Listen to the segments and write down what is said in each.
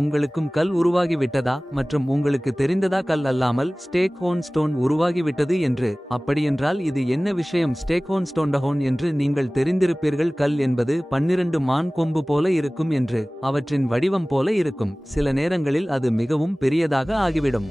உங்களுக்கும் கல் உருவாகிவிட்டதா மற்றும் உங்களுக்கு தெரிந்ததா கல் அல்லாமல் ஸ்டேக் ஹோன் ஸ்டோன் உருவாகிவிட்டது என்று? அப்படியென்றால் இது என்ன விஷயம்? ஸ்டேக்ஹோன் ஸ்டோண்டஹோன் என்று நீங்கள் தெரிந்திருப்பீர்கள். கல் என்பது பன்னிரண்டு மான் கொம்பு போல இருக்கும் என்று அவற்றின் வடிவம் போல இருக்கும். சில நேரங்களில் அது மிகவும் பெரியதாக ஆகிவிடும்.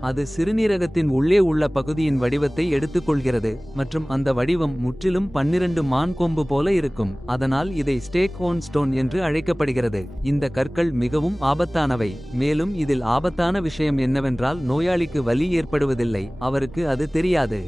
அது சிறுநீரகத்தின் உள்ளே உள்ள பகுதியின் வடிவத்தை எடுத்துக்கொள்கிறது மற்றும் அந்த வடிவம் முற்றிலும் பன்னிரண்டு மான் கொம்பு போல இருக்கும். அதனால் இதை ஸ்டேக் ஹோன் ஸ்டோன் என்று அழைக்கப்படுகிறது. இந்த கற்கள் மிகவும் ஆபத்தானவை. மேலும் இதில் ஆபத்தான விஷயம் என்னவென்றால் நோயாளிக்கு வலி ஏற்படுவதில்லை. அவருக்கு அது தெரியாது.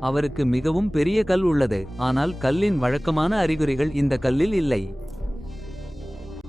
அவருக்கு மிகவும் பெரிய கல் உள்ளது. ஆனால் கல்லின் வழக்கமான அறிகுறிகள் இந்த கல்லில் இல்லை.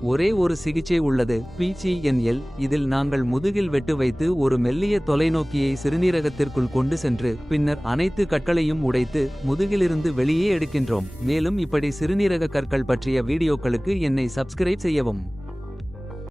ஒரே ஒரு சிகிச்சை உள்ளது. பிசிஎன்எல் இதில் நாங்கள் முதுகில் வெட்டு வைத்து ஒரு மெல்லிய தொலைநோக்கியை சிறுநீரகத்திற்குள் கொண்டு சென்று பின்னர் அனைத்து கற்களையும் உடைத்து முதுகிலிருந்து வெளியே எடுக்கின்றோம். மேலும் இப்படி சிறுநீரக கற்கள் பற்றிய வீடியோக்களுக்கு என்னை சப்ஸ்கிரைப் செய்யவும்.